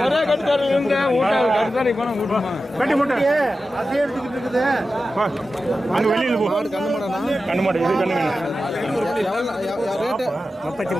ஒரே கட்டுத்தாரு இருங்க கட்டி அதே எடுத்துக்கிட்டு இருக்குது அங்க போ கண்ணு இது கண்ணு முப்பத்தி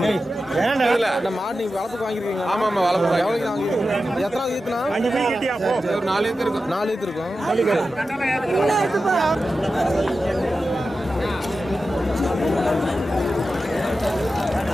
இந்த மாடு நீங்க வளர்ப்புக்கு வாங்கிருக்கீங்க ஆமா ஆமா வளர்ப்பு எவ்வளோக்கு வாங்கிருக்கீங்க? எத்தனை ஈத்துனா நாலு ஈத்து இருக்கும். நாலு ஈத்து இருக்கும்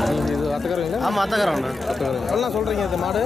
நீங்க இது வத்தக்காரங்களா ஆமா அத்தகரம் எவ்வளோ சொல்றீங்க இந்த மாடு?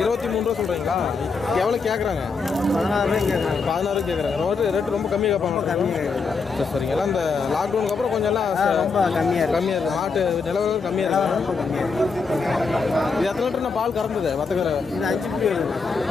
இருபத்தி மூணு ரூபா சொல்றீங்களா? எவ்வளோ கேட்குறாங்க பதினாறு கேட்குறாங்க ரேட்டு ரேட்டு ரொம்ப கம்மியாக கேட்பாங்க சரி சரிங்க எல்லாம் இந்த லாக்டவுனுக்கு அப்புறம் கொஞ்சம் எல்லாம் ரொம்ப கம்மியா இருக்கு. கம்மியாக இருக்குது மாட்டு நிலவரம் கம்மியாக இருக்குது இது எத்தனை லிட்டர் பால் கறந்தது? வத்தக்கரை இது அஞ்சு வருது.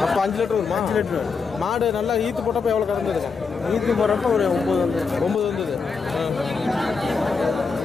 அப்போ அஞ்சு லிட்டர் வருமா? அஞ்சு லிட்டர் மாடு நல்லா ஈத்து போட்டப்போ எவ்வளோ கறந்ததுங்க ஈத்து போறப்ப ஒரு ஒன்பது வந்து ஒம்பது வந்தது.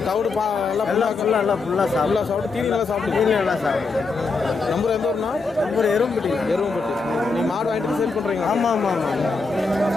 தவிடு பா எல்லாம் எல்லாம் ஃபுல்லாக ஃபுல்லா எல்லாம் ஃபுல்லா சாப்பிடலாம் ஃபுல்லாக சாப்பிட்டு தீனி நல்லா சாப்பிட்டு மீன் எல்லாம் சாப்பிடும் நம்பர் எந்த ஊர்னா ஒரு எறும்புட்டி எருவம்பட்டி நீ மாடு வாங்கிட்டு சேல் பண்ணுறீங்களா ஆமா ஆமா ஆமா.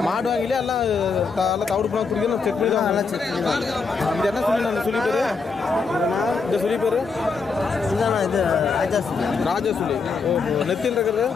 மாடு வாங்கிலே எல்லாம் எல்லாம் தவிடு பண்ணா குடிக்கணும். செக் பண்ணி தான் நல்லா செக் பண்ணி தான் இது என்ன சொல்லி நான் சொல்லி பேரு? இந்த சொல்லி பேரு? இதுதான் இது ராஜா சொல்லி. ராஜா சொல்லி. ஓஹோ நெத்தியில் இருக்கிறது?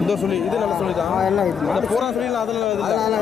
இந்த சொல்லி இது நல்ல சொல்லி தான். எல்லாம் இது? பூரா சொல்லி அதெல்லாம்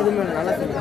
எதுவுமே நல்லா சொல்லி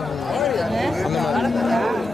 அந்த மாதிரி.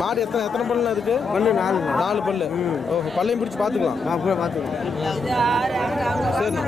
மாடு எத்தனை எத்தனை பல்லு அதுக்கு? பண்ணு நாலு நாலு பல்லு. ஓஹோ பல்லையும் பிடிச்சி பார்த்துக்கலாம் நான் போய் பார்த்துக்கலாம் சரி.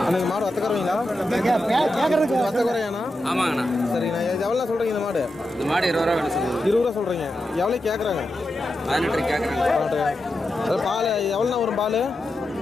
அன்னைக்கு மாடு வத்தக்கறவங்களா கேட்கறதுக்கு வத்தக்கறையானா ஆமாங்கண்ணா. சரிங்கண்ணா. எவ்வளோ சொல்கிறீங்க இந்த மாடு? இந்த மாடு இருபது ரூபா வேணும் சொல்லுங்க இருபது ரூபா சொல்கிறீங்க எவ்வளோ கேட்குறாங்க பதினெட்டு கேட்குறாங்க அது பால் எவ்வளோண்ணா வரும் பால்?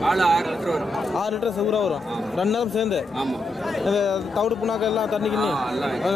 பால் ஆறு லிட்டர் வரும். ஆறு லிட்டர் செவ்வரா வரும். ரெண்டு நேரம் சேர்ந்து? ஆமாம் இந்த தவிடு புண்ணாக்க எல்லாம் தண்ணி கிண்ணி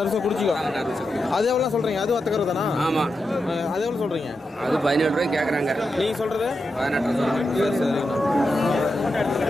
நிமிஷம் குடிச்சிக்கோ. அது எவ்வளோ சொல்கிறீங்க அது வத்தக்கரை தானா? ஆமாம் அது எவ்வளோ சொல்கிறீங்க அது கேட்குறாங்க நீங்கள் சொல்கிறது பதினெட்டு சொல்லுங்க சரி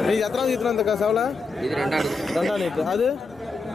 நீங்கள் எத்தனாவது ஈத்துனா இந்த செவலை இது ரெண்டாவது ரெண்டாம் ஈத்து அது?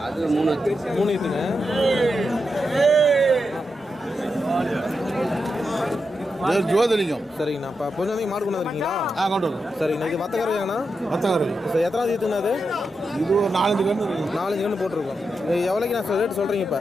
அது மூணு மூணு ஈத்துங்க ஜோதிலிங்கம் சரிங்கண்ணா. இப்போ கொஞ்சம் வந்து மாடு கொண்டு வந்துருக்கீங்களா ஆ கொண்டு வரும் சரிங்கண்ணா இது வத்தக்கரையாண்ணா பத்தகரை சரி எத்தனாவது ஈத்துண்ணா அது? இது ஒரு நாலஞ்சு கன்று. நாலஞ்சு கன்று போட்டிருக்கோம். எவ்வளோக்கு நான் ரேட் சொல்கிறீங்க இப்போ?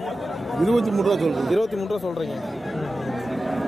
இருபத்தி மூணு ரூபா சொல்றேன் இருபத்தி மூணு ரூபா சொல்கிறீங்க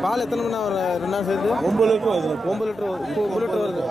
பால் எத்தனை மணி வரும் ரெண்டு நாள் சேர்த்து ஒன்பது லிட்டர் வருது. ஒம்பது லிட்டர் ஒம்பது லிட்டர் வருது.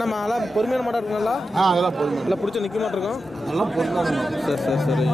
நம்ம நல்லா பொறுமையான மாட்டா இருக்குங்களா? ஆ அதெல்லாம் போதும் இல்லை பிடிச்ச நிற்க மாட்டிருக்கோம்? நல்லா பொருளாங்க சரி சரி சரி.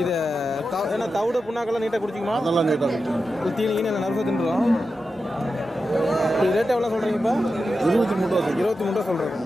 இது த- ஏன்னா தவிடு புண்ணாக்கெல்லாம் நீட்டாக குடிச்சிக்குமா? அதெல்லாம் நீட்டாக இருக்கும் இல்லை தீனி கீனி நரசா தின்றுறோம்? இது ரேட் எவ்வளோ சொல்கிறீங்க இப்போ? இருபத்தி மூணு ரூபா இருபத்தி மூணு ரூபா சொல்கிறேன்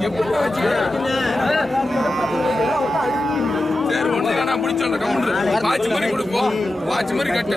எப்படி வாட்ச் மாதிரி கொடுப்போம் வாட்ச் மாதிரி கட்டு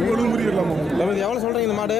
எவ்வளவு சொல்றீங்க எவ்வளோ சொல்கிறீங்க இந்த மாடு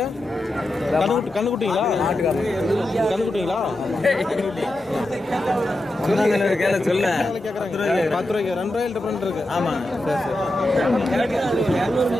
கண்ணுக்குட்டி கண்ணுக்குட்டிங்களா கண்ணுக்குட்டிங்களா சொல்ல குட்டிங்களா? கேட்குறாங்க பத்து ரூபாய்க்கு ரெண்டு ரூபாய் டிஃப்ரெண்ட் இருக்கு ஆமாம் சரி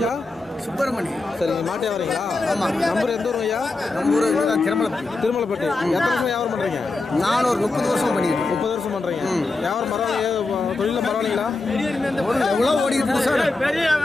சரி சுப்பிரமணி சரி நீ மாட்டே வரீங்களா? ஆமாம் நம்பர் எந்த ஊரும் ஐயா? நம்ம ஊர் திருமலை திருமலைப்பட்டி. எத்தனை வருஷம் வியாபாரம் பண்ணுறீங்க நான் ஒரு முப்பது வருஷம் பண்ணிக்கிறேன் முப்பது வருஷம் பண்ணுறீங்க வியாபாரம் பரவாயில்லையா தொழிலில் பரவாயில்லைங்களா? எவ்வளோ ஓடிக்கிட்டு சார்?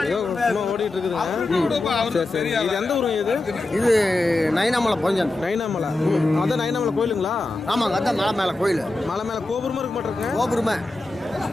ஏதோ ஓடிட்டு இருக்குதுங்க. சரி சரி. இது எந்த ஊருங்க இது? இது நைனாமலை பொஞ்சன். நைனாமலை அதான் நைனாமலை கோயிலுங்களா? ஆமாங்க அதான் மலை மேலே கோயில். மலை மேலே கோபுரமா இருக்க மாட்டிருக்குங்க கோபுரமே.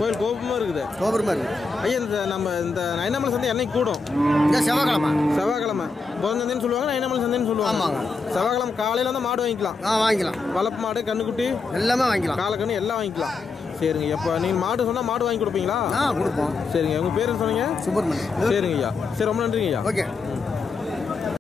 கோயில் கோபுரமா இருக்குது. கோபுரமே இருக்கு ஐயா இந்த நம்ம இந்த நைனாமலை சந்தை என்னைக்கு கூடும்? இந்த செவ்வாய்க்கிழமை. செவ்வாய்க்கிழமை. புதன் சொல்லுவாங்க நைனாமலை சந்தைன்னு சொல்லுவாங்க. ஆமாங்க. செவ்வாய்க்கிழமை காலையில் வந்து மாடு வாங்கிக்கலாம். ஆ வாங்கிக்கலாம். வளர்ப்பு மாடு கண்ணுக்குட்டி எல்லாமே வாங்கிக்கலாம். காலக்கண்ணு எல்லாம் வாங்கிக்கலாம். சரிங்க எப்போ நீங்கள் மாடு சொன்னால் மாடு வாங்கி கொடுப்பீங்களா? ஆ கொடுப்போம். சரிங்க உங்கள் பேர் என்ன சொன்னீங்க? சுப்பிரமணி சரிங்க ஐயா. சரி ரொம்ப நன்றிங்க ஐயா. ஓகே.